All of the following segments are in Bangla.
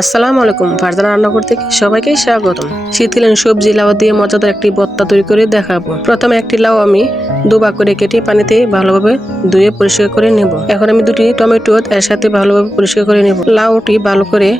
আসসালামু আলাইকুম। ফারজানা রান্নাঘর থেকে সবাইকে স্বাগতম। শীতকালীন সবজি লাউ দিয়ে মজাদার একটি ভর্তা তৈরি করে দেখাবো। প্রথমে একটি লাউ আমি দুবার করে কেটে পানিতে ভালোভাবে ধুয়ে পরিষ্কার করে নেব। এখন আমি দুটি টমেটো এর সাথে ভালোভাবে পরিষ্কার করে নেব। লাউটি ভালো করে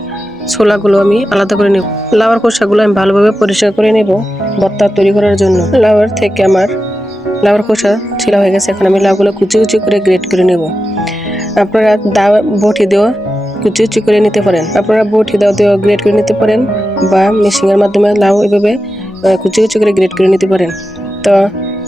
ছোলাগুলো আমি আলাদা করে নেব। লাউর খোসাগুলো আমি ভালোভাবে পরিষ্কার করে নেব ভর্তা তৈরি করার জন্য। লাউয়ের থেকে আমার লাউর খোসা ছিলা হয়ে গেছে। এখন আমি লাউগুলো কুচি কুচি করে গ্রেট করে নেব। আপনারা দা বটি দেওয়া কুচি কুচি করে নিতে পারেন। আপনারা বটি দাও দেওয়া গ্রেড করে নিতে পারেন বা মেশিনের মাধ্যমে লাউ এভাবে কুচি কুচি করে গ্রেড করে নিতে পারেন। তো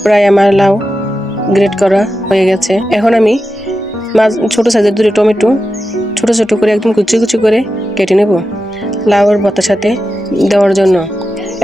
প্রায় আমার লাউ গ্রেড করা হয়ে গেছে। এখন আমি মাছ ছোটো সাইজের দুটো টমেটো ছোটো ছোটো করে একদম কুচি কুচি করে কেটে নেব লাউয়ের ভর্তার সাথে দেওয়ার জন্য।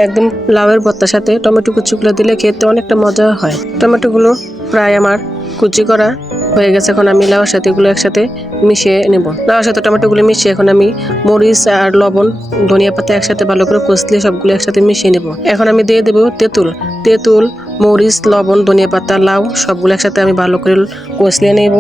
একদম লাউয়ের ভর্তার সাথে টমেটো কুচিগুলো দিলে খেতে অনেকটা মজা হয়। টমেটোগুলো প্রায় আমার কুচি করা হয়ে গেছে, এখন আমি লাউয়ের সাথে এগুলো একসাথে মিশিয়ে নেব। লাউয়ের সাথে টমেটোগুলো মিশিয়ে এখন আমি মরিচ আর লবণ, ধনিয়া পাতা একসাথে ভালো করে কষলে সবগুলো একসাথে মিশিয়ে নেব। এখন আমি দিয়ে দেবো তেঁতুল। তেঁতুল, মরিচ, লবণ, ধনিয়া পাতা, লাউ সবগুলো একসাথে আমি ভালো করে কষলে নেব,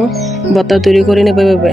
ভর্তা তৈরি করে নেব এভাবে।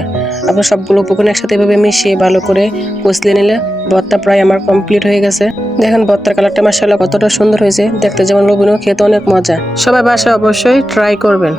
আবার সবগুলো উপকরণ একসাথে এভাবে মিশিয়ে ভালো করে কষলে নিলে ভর্তা প্রায় আমার কমপ্লিট হয়ে গেছে। দেখেন ভর্তার কালারটা মাসাল্লাহ কতটা সুন্দর হয়েছে, দেখতে যেমন লোভনীয় খেতে অনেক মজা। সবাই বাসায় অবশ্যই ট্রাই করবেন।